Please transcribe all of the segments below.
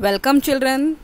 Welcome, children.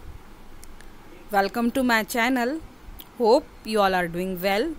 Welcome to my channel. Hope you all are doing well.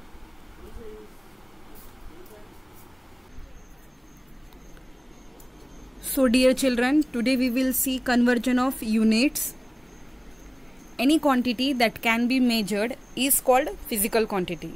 So, dear children, today we will see conversion of units. Any quantity that can be measured is called physical quantity.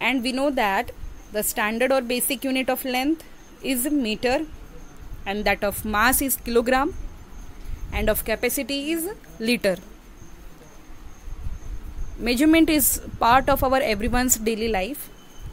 And we know that the standard or basic unit of length is meter and that of mass is kilogram and of capacity is liter. Measurement is part of our everyone's daily life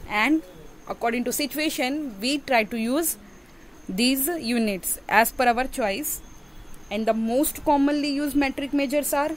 and according to situation we try to use these units as per our choice. And the most commonly used metric measures are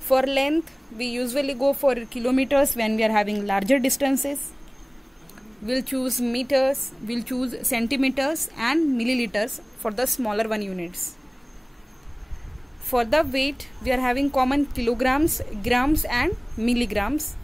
for length we usually go for kilometers when we are having larger distances. We'll choose meters we'll choose centimeters and milliliters for the smaller one units for the weight we are having common kilograms grams and milligrams.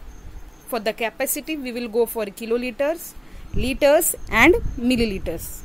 For the capacity we will go for kiloliters liters and milliliters.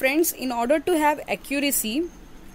Friends in order to have accuracy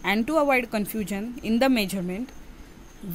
and to avoid confusion in the measurement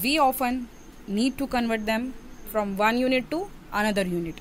we often need to convert them from one unit to another unit.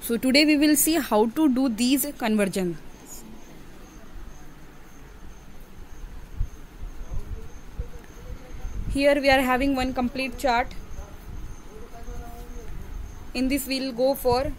So today we will see how to do these conversion here we are having one complete chart. In this we will go for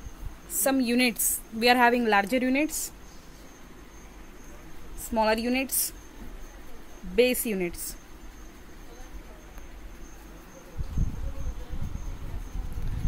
some units. We are having larger units smaller units base units.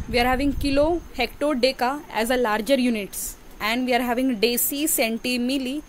We are having kilo hecto deca as a larger units and we are having deci centi milli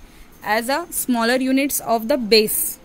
as a smaller units of the base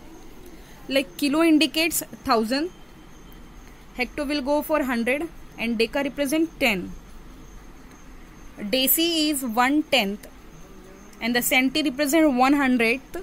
like kilo indicates 1000 hecto will go for 100 and deca represent 10 deci is 1 tenth and the centi represent 100th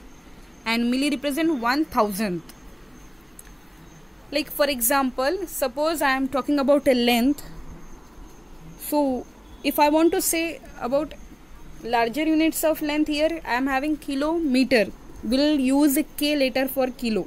and milli represent 1000th like for example suppose i am talking about a length. So if i want to say about larger units of length here i am having kilometer. We'll use k later for kilo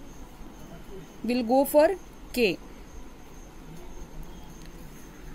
we'll go for k.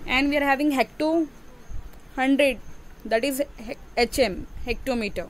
And we are having hecto 100 that is hm hectometer.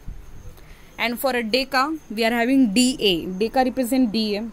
And for a deca we are having da deca represent da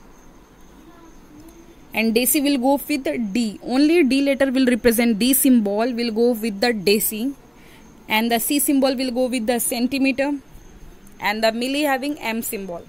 and deci will go with d. Only d letter will represent d symbol will go with the deci. And the c symbol will go with the centimeter. And the milli having m symbol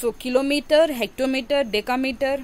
so kilometer hectometer decameter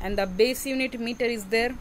and the base unit meter is there.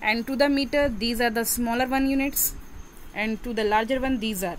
And to the meter these are the smaller one units and to the larger one these are.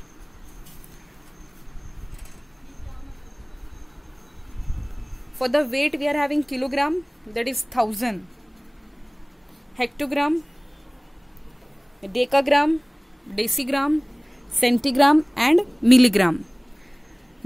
For the weight we are having kilogram that is 1000 hectogram decagram decigram centigram and milligram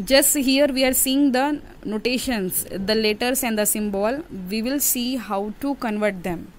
just here we are seeing the notations the letters and the symbol. We will see how to convert them.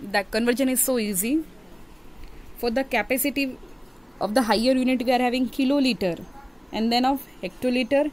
The conversion is so easy. For the capacity of the higher unit we are having kiloliter and then of hectoliter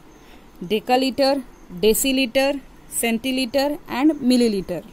decaliter deciliter centiliter and milliliter.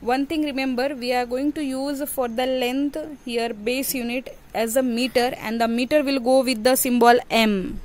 One thing remember we are going to use for the length here base unit as a meter and the meter will go with the symbol m.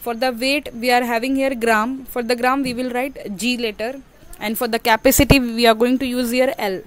For the weight we are having here gram for the gram we will write g letter and for the capacity we are going to use here l.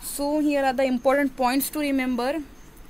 So here are the important points to remember.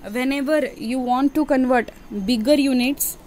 Whenever you want to convert bigger units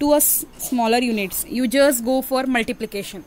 to a smaller units. You just go for multiplication.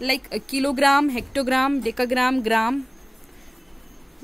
Like a kilogram hectogram decagram gram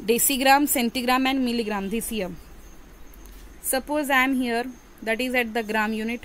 decigram centigram and milligram this here suppose i am here that is at the gram unit.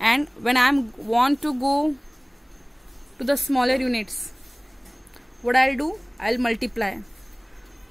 And when i am want to go to the smaller units what i'll do? I'll multiply.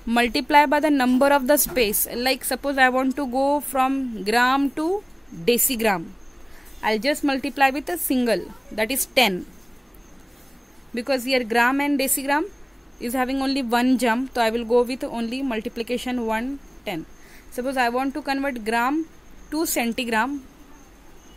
Multiply by the number of the space. Like suppose i want to go from gram to decigram. I'll just multiply with a single that is 10 because here gram and decigram is having only one jump so I will go with only multiplication 110 suppose I want to convert gram to centigram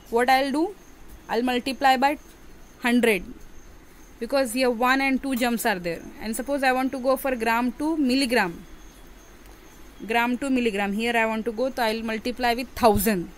what I'll do? I'll multiply by 100 because here 1 and 2 jumps are there. And suppose I want to go for gram to milligram. Gram to milligram here I want to go so I'll multiply with 1000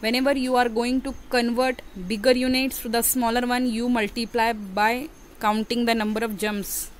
whenever you are going to convert bigger units to the smaller one you multiply by counting the number of jumps.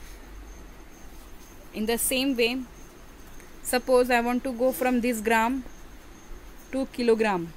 In the same way suppose I want to go from this gram to kilogram.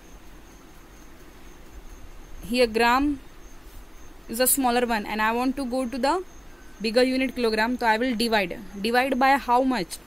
Here gram is a smaller one and I want to go to the bigger unit kilogram so I will divide. Divide by how much?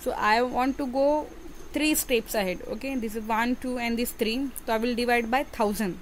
So I want to go three steps ahead okay? This is 1 2 and this 3 so I will divide by 1000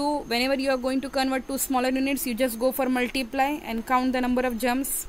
so whenever you are going to convert to smaller units you just go for multiply and count the number of jumps.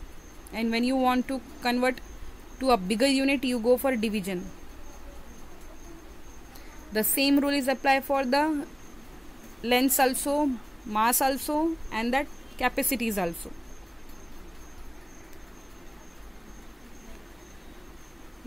And when you want to convert to a bigger unit you go for division. The same rule is applied for the length also mass also and that capacities also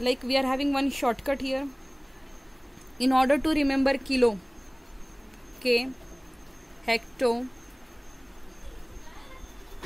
like we are having one shortcut here. In order to remember kilo k hecto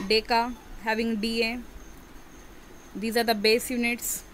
deca having da these are the base units.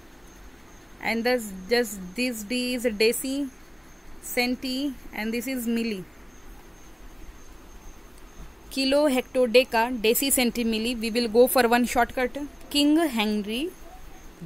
And thus just this d is deci centi and this is milli. Kilo hecto deca deci centi milli we will go for one shortcut. King henry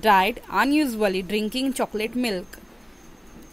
died unusually drinking chocolate milk.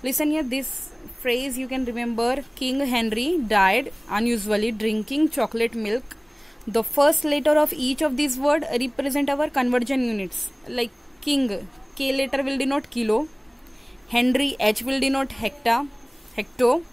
Listen here this phrase you can remember. King henry died unusually drinking chocolate milk. The first letter of each of these word represent our conversion units. Like king k letter will denote kilo. Henry h will denote hecta hecto.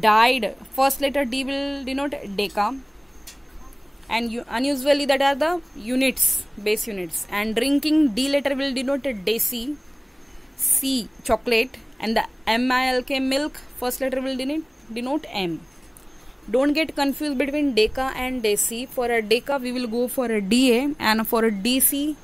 Died first letter d will denote deca and unusually that are the units base units. And drinking d letter will denote deci c chocolate. And the milk milk first letter will denote, denote m. Don't get confused between deca and deci for a deca we will go for a da and for a dc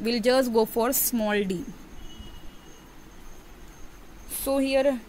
we'll just go for small d. So here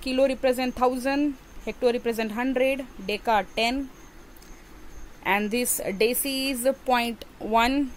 kilo represent 1000 hecto represent 100 deca 10 and this deci is 0.1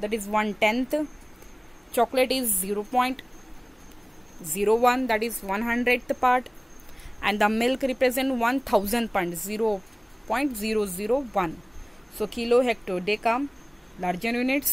that is 1 tenth. Chocolate is 0.01 that is 100th part. And the milk represent 1000 point 0.001 so kilo hecto deca larger units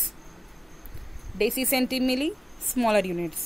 deci centimilli smaller units.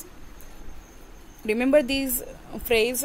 Remember these phrase?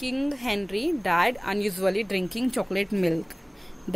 King henry died unusually drinking chocolate milk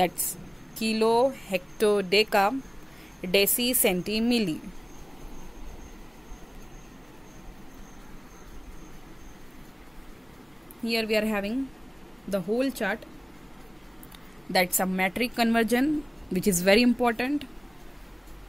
that's kilo hecto deca deci centi milli here we are having the whole chart. That's a metric conversion which is very important.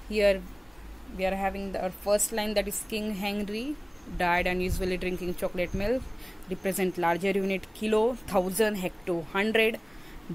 Here we are having the first line that is king henry died unusually drinking chocolate milk represent larger unit kilo thousand hecto hundred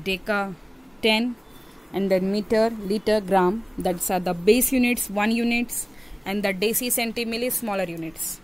deca 10 and then meter liter gram. That's are the base units one units and the deci centimilli smaller units.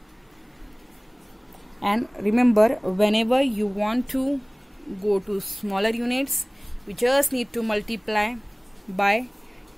And remember whenever you want to go to smaller units we just need to multiply by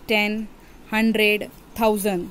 10 100 1000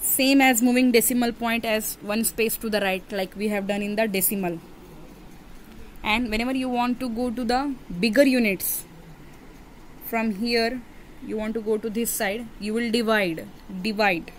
same as moving decimal point as one space to the right like we have done in the decimal. And whenever you want to go to the bigger units from here you want to go to this side you will divide divide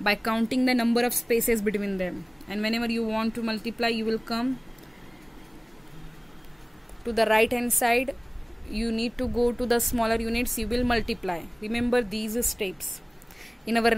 by counting the number of spaces between them. And whenever you want to multiply you will come to the right hand side. You need to go to the smaller units you will multiply. Remember these steps. In our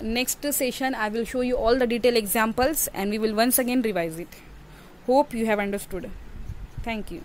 next session i will show you all the detailed examples and we will once again revise it. Hope you have understood. Thank you